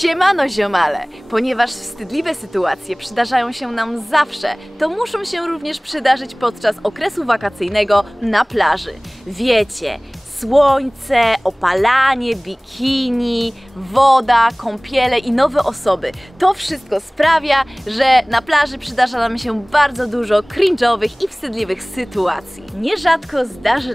Siemano ziomale! Ponieważ wstydliwe sytuacje przydarzają się nam zawsze, to muszą się również przydarzyć podczas okresu wakacyjnego na plaży. Wiecie, słońce, opalanie, bikini, woda, kąpiele i nowe osoby. To wszystko sprawia, że na plaży przydarza nam się bardzo dużo cringe'owych i wstydliwych sytuacji. Nierzadko zdarzy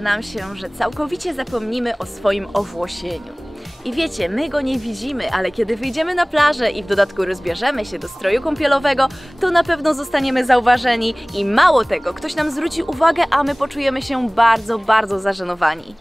nam się, że całkowicie zapomnimy o swoim owłosieniu. I wiecie, my go nie widzimy, ale kiedy wyjdziemy na plażę i w dodatku rozbierzemy się do stroju kąpielowego, to na pewno zostaniemy zauważeni i mało tego, ktoś nam zwróci uwagę, a my poczujemy się bardzo, bardzo zażenowani.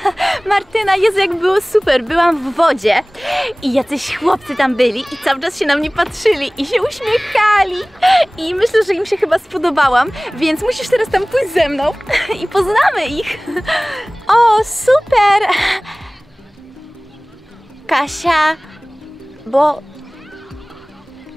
Martyna, Jezu, jak było super, byłam w wodzie i jacyś chłopcy tam byli i cały czas się na mnie patrzyli i się uśmiechali i myślę, że im się chyba spodobałam, więc musisz teraz tam pójść ze mną i poznamy ich. O, super! Kasia, bo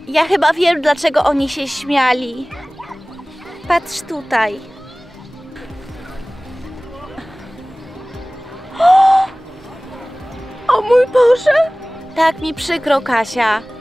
ja chyba wiem, dlaczego oni się śmiali. Patrz tutaj. O mój Boże! Tak mi przykro, Kasia.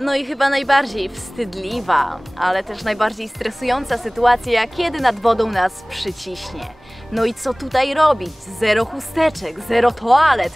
No i chyba najbardziej wstydliwa, ale też najbardziej stresująca sytuacja, kiedy nad wodą nas przyciśnie. No i co tutaj robić? Zero chusteczek, zero toalet.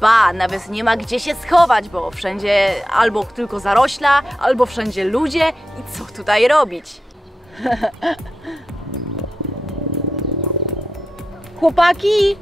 Ba, nawet nie ma gdzie się schować, bo wszędzie albo tylko zarośla, albo wszędzie ludzie. I co tutaj robić? Chłopaki,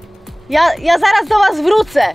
ja, ja zaraz do was wrócę.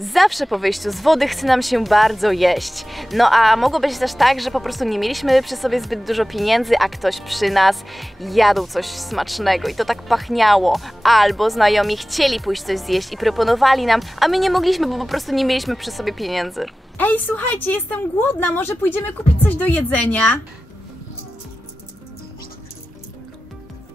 Zawsze po wyjściu z wody chce nam się bardzo jeść. No a mogło być też tak, że po prostu nie mieliśmy przy sobie zbyt dużo pieniędzy, a ktoś przy nas jadł coś smacznego i to tak pachniało. Albo znajomi chcieli pójść coś zjeść i proponowali nam, a my nie mogliśmy, bo po prostu nie mieliśmy przy sobie pieniędzy. Ej, słuchajcie, jestem głodna, może pójdziemy kupić coś do jedzenia?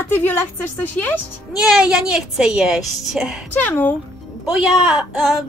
A ty, Wiola, chcesz coś jeść? Nie, ja nie chcę jeść, Czemu? Bo ja e,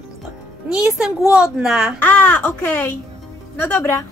nie jestem głodna. A, okej. No dobra.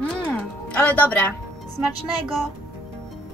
Mmm, ale dobra. Smacznego.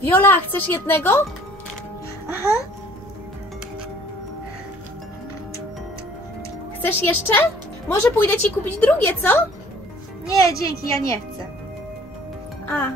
Wiola, chcesz jednego? Aha. Chcesz jeszcze? Może pójdę ci kupić drugie, co? Nie, dzięki, ja nie chcę. A,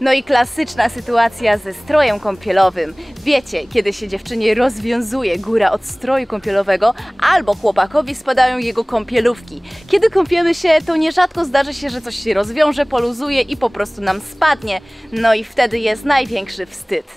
No i klasyczna sytuacja ze strojem kąpielowym. Wiecie, kiedy się dziewczynie rozwiązuje góra od stroju kąpielowego, albo chłopakowi spadają jego kąpielówki. Kiedy kąpiemy się, to nierzadko zdarzy się, że coś się rozwiąże, poluzuje i po prostu nam spadnie. No i wtedy jest największy wstyd.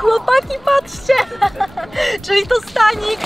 Chłopaki, patrzcie! Czyli to stanik!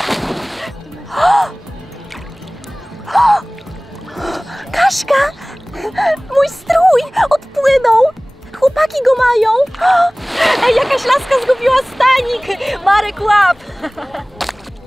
Kaszka! Mój strój odpłynął! Chłopaki go mają! Ej, jakaś laska zgubiła stanik! Marek łap!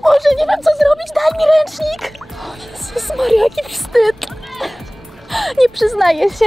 Może nie wiem co zrobić, daj mi ręcznik! O Jezus Maria, jaki wstyd! Nie przyznaję się.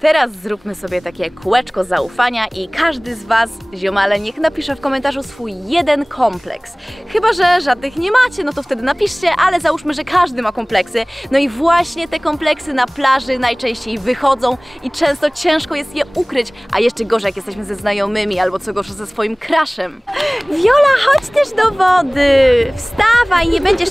Teraz zróbmy sobie takie kółeczko zaufania i każdy z Was, ziomale, niech napisze w komentarzu swój jeden kompleks. Chyba, że żadnych nie macie, no to wtedy napiszcie, ale załóżmy, że każdy ma kompleksy. No i właśnie te kompleksy na plaży najczęściej wychodzą i często ciężko jest je ukryć, a jeszcze gorzej jak jesteśmy ze znajomymi albo co gorsza ze swoim crushem. Wiola, chodź też do wody! Wstawaj, nie będziesz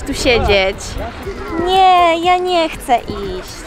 tu siedzieć. Nie, ja nie chcę iść.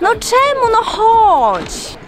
No czemu? No chodź.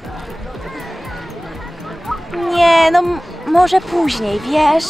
Nie, no może później, wiesz?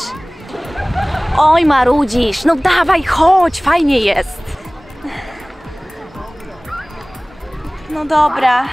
Oj, marudzisz. No dawaj, chodź, fajnie jest. No dobra.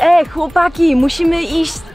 Ej, chłopaki, musimy iść.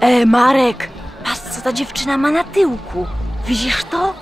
E, Marek, patrz co ta dziewczyna ma na tyłku. Widzisz to?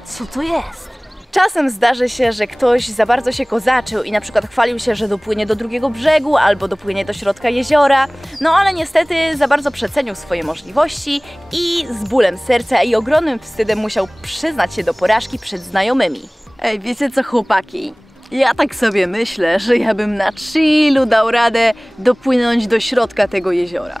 Co to jest? Czasem zdarzy się, że ktoś za bardzo się kozaczył i na przykład chwalił się, że dopłynie do drugiego brzegu albo dopłynie do środka jeziora, no ale niestety za bardzo przecenił swoje możliwości i z bólem serca i ogromnym wstydem musiał przyznać się do porażki przed znajomymi. Ej, wiecie co chłopaki? Ja tak sobie myślę, że ja bym na chillu dał radę dopłynąć do środka tego jeziora.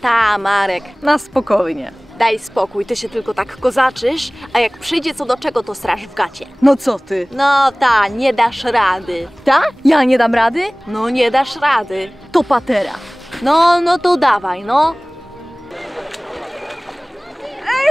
Ta, Marek. Na spokojnie. Daj spokój, ty się tylko tak kozaczysz, a jak przyjdzie co do czego, to straż w gacie. No co ty? No ta, nie dasz rady. Ta? Ja nie dam rady? No nie dasz rady. To patera. No, no to dawaj, no.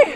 Ej,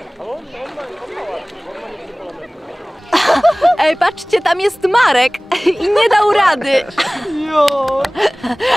patrzcie, tam jest Marek i nie dał rady.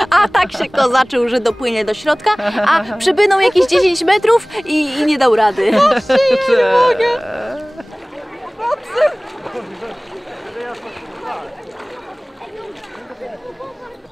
A tak się kozaczył, że dopłynie do środka, a przybynął jakieś 10 metrów i, i nie dał rady.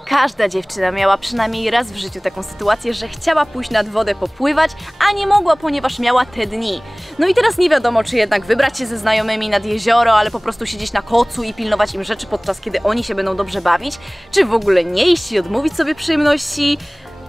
Każda dziewczyna miała przynajmniej raz w życiu taką sytuację, że chciała pójść nad wodę popływać, a nie mogła, ponieważ miała te dni. No i teraz nie wiadomo, czy jednak wybrać się ze znajomymi nad jezioro, ale po prostu siedzieć na kocu i pilnować im rzeczy podczas kiedy oni się będą dobrze bawić, czy w ogóle nie iść i odmówić sobie przyjemności.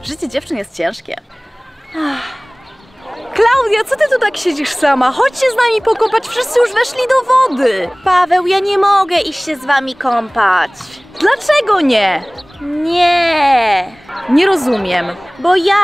Życie dziewczyn jest ciężkie. Ach. Klaudia, co ty tu tak siedzisz sama? Chodźcie z nami pokąpać, wszyscy już weszli do wody. Paweł, ja nie mogę iść się z wami kąpać. Dlaczego nie? Nie, Nie rozumiem. bo ja...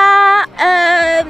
em,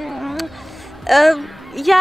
em, ja,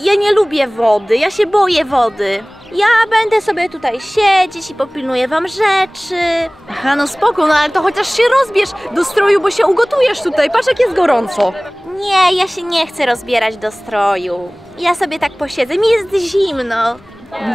ja nie lubię wody, ja się boję wody. Ja będę sobie tutaj siedzieć i popilnuję wam rzeczy. Aha, no spoko, no ale to chociaż się rozbierz do stroju, bo się ugotujesz tutaj. Patrz, jak jest gorąco. Nie, ja się nie chcę rozbierać do stroju. Ja sobie tak posiedzę, mi jest zimno.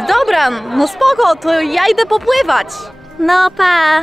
Dobra, no spoko, to ja idę popływać. No pa.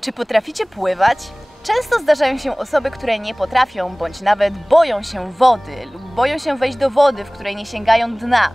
Czy potraficie pływać? Często zdarzają się osoby, które nie potrafią, bądź nawet boją się wody lub boją się wejść do wody, w której nie sięgają dna.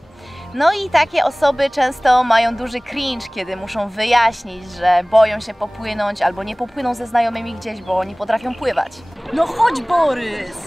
No i takie osoby często mają duży cringe, kiedy muszą wyjaśnić, że boją się popłynąć albo nie popłyną ze znajomymi gdzieś, bo nie potrafią pływać. No chodź, Borys!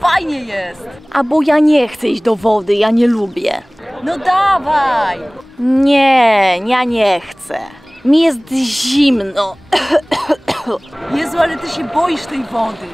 Fajnie jest! A bo ja nie chcę iść do wody, ja nie lubię. No dawaj! Nie, ja nie chcę. Mi jest zimno. Jezu, ale ty się boisz tej wody.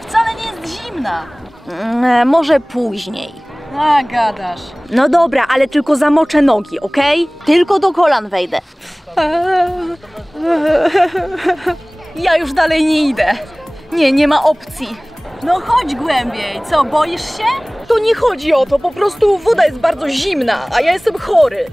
Wcale nie jest zimna. Mm, Może później. A, gadasz. No dobra, ale tylko zamoczę nogi, okej? Tylko do kolan wejdę. Ja już dalej nie idę. Nie, nie ma opcji. No chodź głębiej. Co, boisz się? To nie chodzi o to, po prostu woda jest bardzo zimna, a ja jestem chory.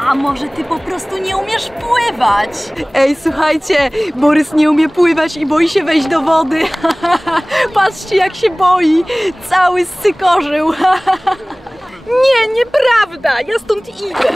A może ty po prostu nie umiesz pływać? Ej, słuchajcie, Borys nie umie pływać i boi się wejść do wody. Patrzcie, jak się boi. Cały sykorzył. nie, nieprawda. Ja stąd idę.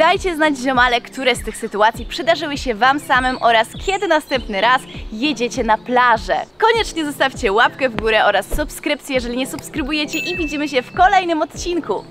Dajcie znać ziomale, które z tych sytuacji przydarzyły się Wam samym oraz kiedy następny raz jedziecie na plażę. Koniecznie zostawcie łapkę w górę oraz subskrypcję, jeżeli nie subskrybujecie i widzimy się w kolejnym odcinku.